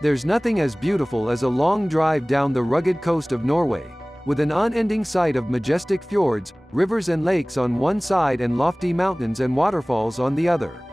There's nothing as beautiful as a long drive down the rugged coast of Norway, with an unending sight of majestic fjords, rivers and lakes on one side and lofty mountains and waterfalls on the other.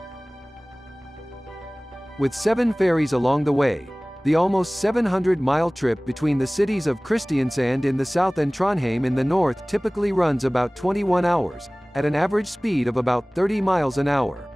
With seven ferries along the way, the almost 700-mile trip between the cities of Kristiansand in the south and Trondheim in the north typically runs about 21 hours, at an average speed of about 30 miles an hour.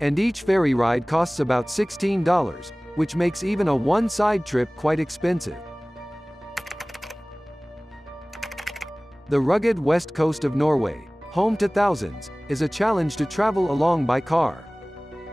And each ferry ride costs about $16, which makes even a one-side trip quite expensive. The rugged west coast of Norway, home to thousands, is a challenge to travel along by car.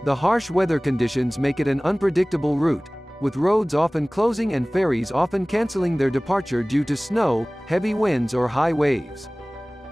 The harsh weather conditions make it an unpredictable route, with roads often closing and ferries often canceling their departure due to snow, heavy winds or high waves.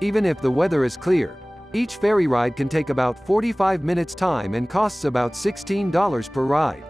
Even if the weather is clear, each ferry ride can take about 45 minutes time and costs about $16 per ride.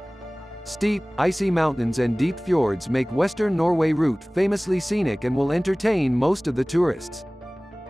Steep, icy mountains and deep fjords make western Norway route famously scenic and will entertain most of the tourists.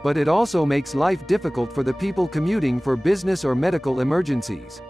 But it also makes life difficult for the people commuting for business or medical emergencies.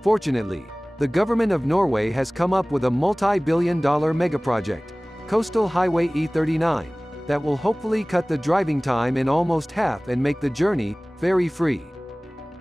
Fortunately, the government of Norway has come up with a multi-billion dollar megaproject, Coastal Highway E39, that will hopefully cut the driving time in almost half and make the journey ferry-free.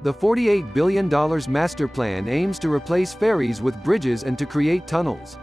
The $48 billion master plan aims to replace ferries with bridges and to create tunnels.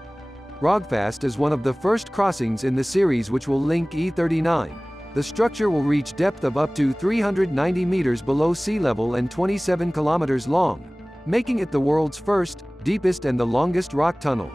Rogfast is one of the first crossings in the series which will link E39. The structure will reach depth of up to 390 meters below sea level and 27 kilometers long, making it the world's first, deepest and the longest rock tunnel.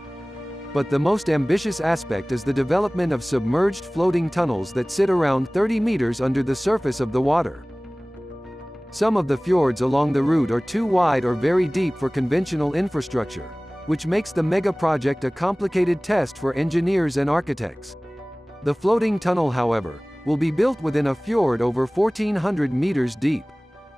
But the most ambitious aspect is the development of submerged floating tunnels that sit around 30 meters under the surface of the water. Some of the fjords along the route are too wide or very deep for conventional infrastructure, which makes the mega project a complicated test for engineers and architects. The floating tunnel however, will be built within a fjord over 1400 meters deep.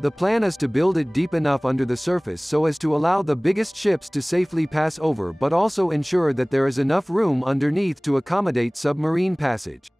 The plan is to build it deep enough under the surface so as to allow the biggest ships to safely pass over but also ensure that there is enough room underneath to accommodate submarine passage.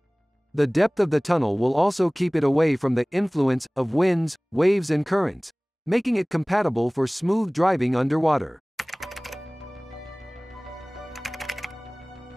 The depth of the tunnel will also keep it away from the influence of winds, waves and currents, making it compatible for smooth driving underwater.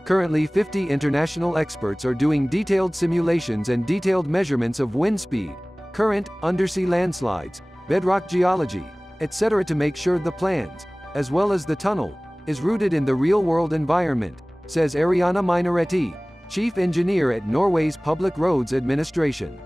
Currently 50 international experts are doing detailed simulations and detailed measurements of wind speed, current, undersea landslides, bedrock geology, etc. to make sure the plans, as well as the tunnel, is rooted in the real-world environment, says Arianna Minoretti, chief engineer at Norway's Public Roads Administration.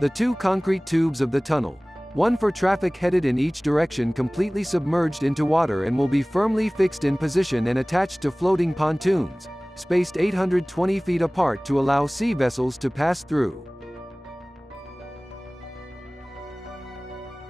The two concrete tubes of the tunnel, one for traffic headed in each direction completely submerged into water and will be firmly fixed in position and attached to floating pontoons, spaced 820 feet apart to allow sea vessels to pass through.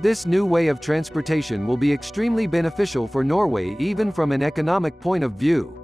This new way of transportation will be extremely beneficial for Norway even from an economic point of view.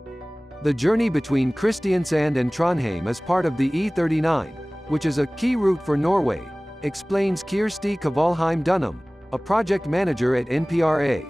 The journey between Kristiansand and Trondheim is part of the E39, which is a key route for Norway, explains Kjersti Kvalheim Dunham, a project manager at NPRA.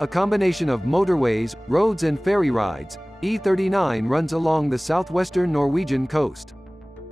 A combination of motorways, roads and ferry rides, E39 runs along the southwestern Norwegian coast.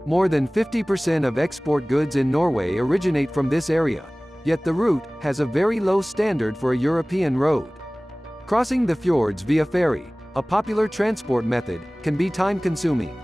More than 50% of export goods in Norway originate from this area, yet the route has a very low standard for a European road. Crossing the fjords via ferry, a popular transport method, can be time-consuming.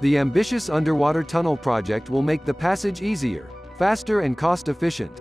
The ambitious underwater tunnel project will make the passage easier, faster and cost-efficient.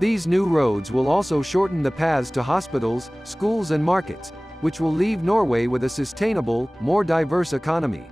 These new roads will also shorten the paths to hospitals, schools and markets, which will leave Norway with a sustainable, more diverse economy.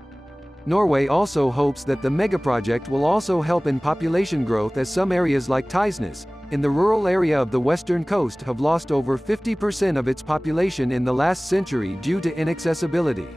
Norway also hopes that the megaproject will also help in population growth as some areas like Tysnes, in the rural area of the western coast have lost over 50% of its population in the last century due to inaccessibility.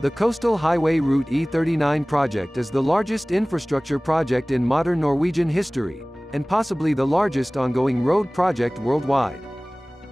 The Coastal Highway Route E39 project is the largest infrastructure project in modern Norwegian history, and possibly the largest ongoing road project worldwide.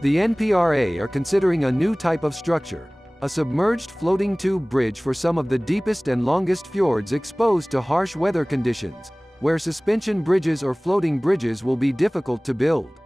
The NPRA are considering a new type of structure, a submerged floating tube bridge for some of the deepest and longest fjords exposed to harsh weather conditions, where suspension bridges or floating bridges will be difficult to build.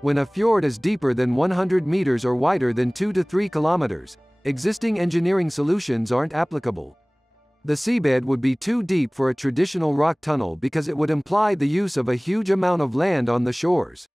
When a fjord is deeper than 100 meters or wider than 2 to 3 kilometers, existing engineering solutions aren't applicable. The seabed would be too deep for a traditional rock tunnel because it would imply the use of a huge amount of land on the shores.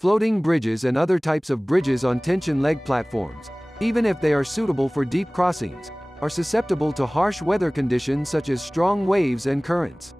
Floating bridges and other types of bridges on tension leg platforms, even if they are suitable for deep crossings, are susceptible to harsh weather conditions such as strong waves and currents.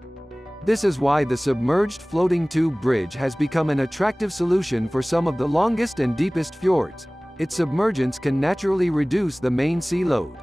This is why the submerged floating tube bridge has become an attractive solution for some of the longest and deepest fjords. Its submergence can naturally reduce the main sea load.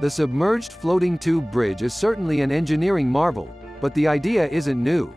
The submerged floating tube bridge is certainly an engineering marvel, but the idea isn't new.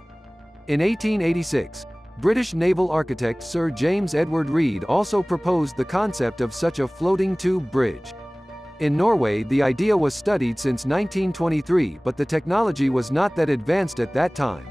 In 1886, British naval architect Sir James Edward Reed also proposed the concept of such a floating tube bridge. In Norway the idea was studied since 1923 but the technology was not that advanced at that time.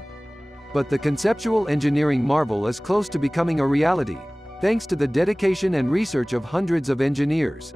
But the conceptual engineering marvel is close to becoming a reality, thanks to the dedication and research of hundreds of engineers.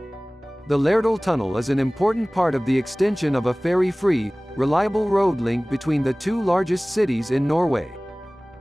The Lærdal Tunnel is an important part of the extension of a ferry-free, reliable road link between the two largest cities in Norway.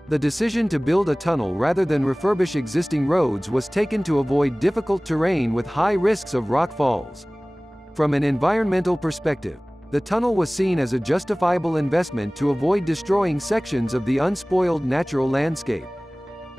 The decision to build a tunnel rather than refurbish existing roads was taken to avoid difficult terrain with high risks of rock falls. From an environmental perspective, the tunnel was seen as a justifiable investment to avoid destroying sections of the unspoiled natural landscape.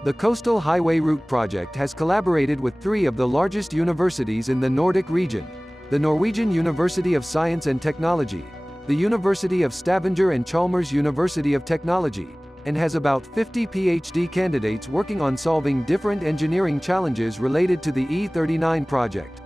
The Coastal Highway Route project has collaborated with three of the largest universities in the Nordic region, the Norwegian University of Science and Technology, the University of Stavanger and Chalmers University of Technology, and has about 50 PhD candidates working on solving different engineering challenges related to the E39 project.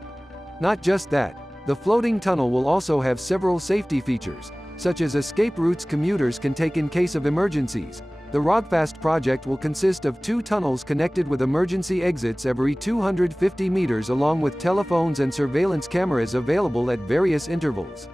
Not just that, the floating tunnel will also have several safety features, such as escape routes commuters can take in case of emergencies. The Rogfast project will consist of two tunnels connected with emergency exits every 250 meters along with telephones and surveillance cameras available at various intervals.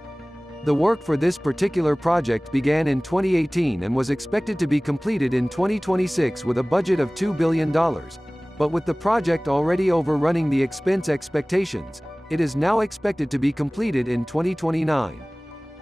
The work for this particular project began in 2018 and was expected to be completed in 2026 with a budget of $2 billion. But with the project already overrunning the expense expectations, it is now expected to be completed in 2029.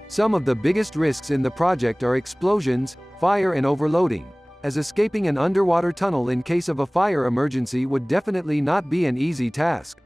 Some of the biggest risks in the project are explosions, fire and overloading, as escaping an underwater tunnel in case of a fire emergency would definitely not be an easy task.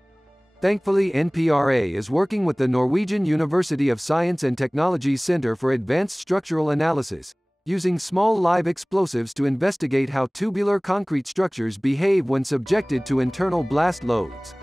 Thankfully NPRA is working with the Norwegian University of Science and Technology Center for Advanced Structural Analysis, using small live explosives to investigate how tubular concrete structures behave when subjected to internal blast loads.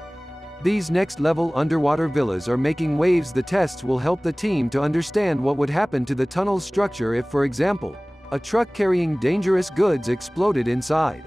These next-level underwater villas are making waves the tests will help the team to understand what would happen to the tunnel's structure if for example, a truck carrying dangerous goods exploded inside.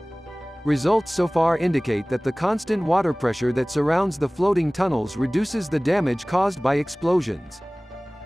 Results so far indicate that the constant water pressure that surrounds the floating tunnels reduces the damage caused by explosions.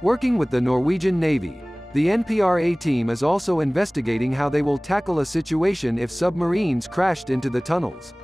Working with the Norwegian Navy, the NPRA team is also investigating how they will tackle a situation if submarines crashed into the tunnels.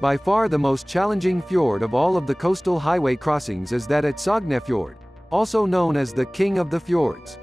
By far the most challenging fjord of all of the coastal highway crossings is that at Sognefjord, also known as the King of the Fjords.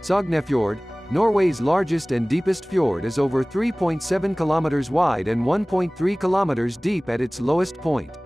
Sognefjord, Norway's largest and deepest fjord is over 3.7 kilometers wide and 1.3 kilometers deep at its lowest point.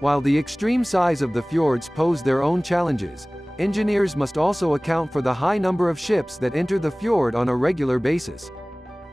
While the extreme size of the fjords pose their own challenges, engineers must also account for the high number of ships that enter the fjord on a regular basis.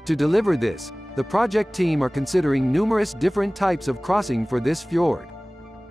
To deliver this, the project team are considering numerous different types of crossing for this fjord.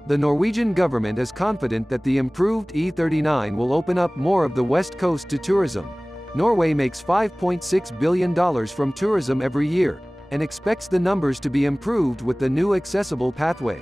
The Norwegian government is confident that the improved E39 will open up more of the west coast to tourism. Norway makes $5.6 billion from tourism every year, and expects the numbers to be improved with the new accessible pathway.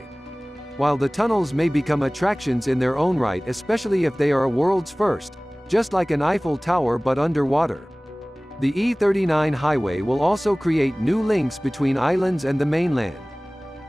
While the tunnels may become attractions in their own right especially if they are a world's first, just like an Eiffel Tower but underwater. The E39 highway will also create new links between islands and the mainland.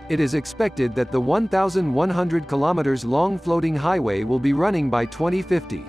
It is expected that the 1,100 kilometers long floating highway will be running by 2050.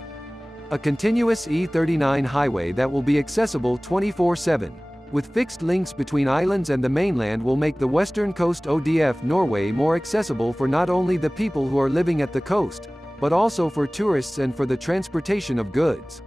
A continuous E39 highway that will be accessible 24-7, with fixed links between islands and the mainland will make the western coast ODF Norway more accessible for not only the people who are living at the coast, but also for tourists and for the transportation of goods.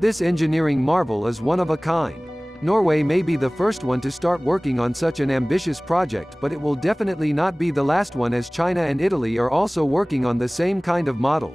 This engineering marvel is one of a kind. Norway may be the first one to start working on such an ambitious project but it will definitely not be the last one as China and Italy are also working on the same kind of model.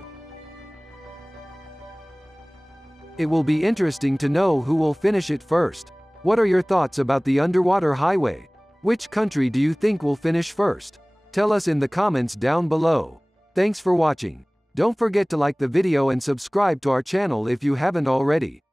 It will be interesting to know who will finish it first. What are your thoughts about the underwater highway? Which country do you think will finish first? Tell us in the comments down below. Thanks for watching. Don't forget to like the video and subscribe to our channel if you haven't already.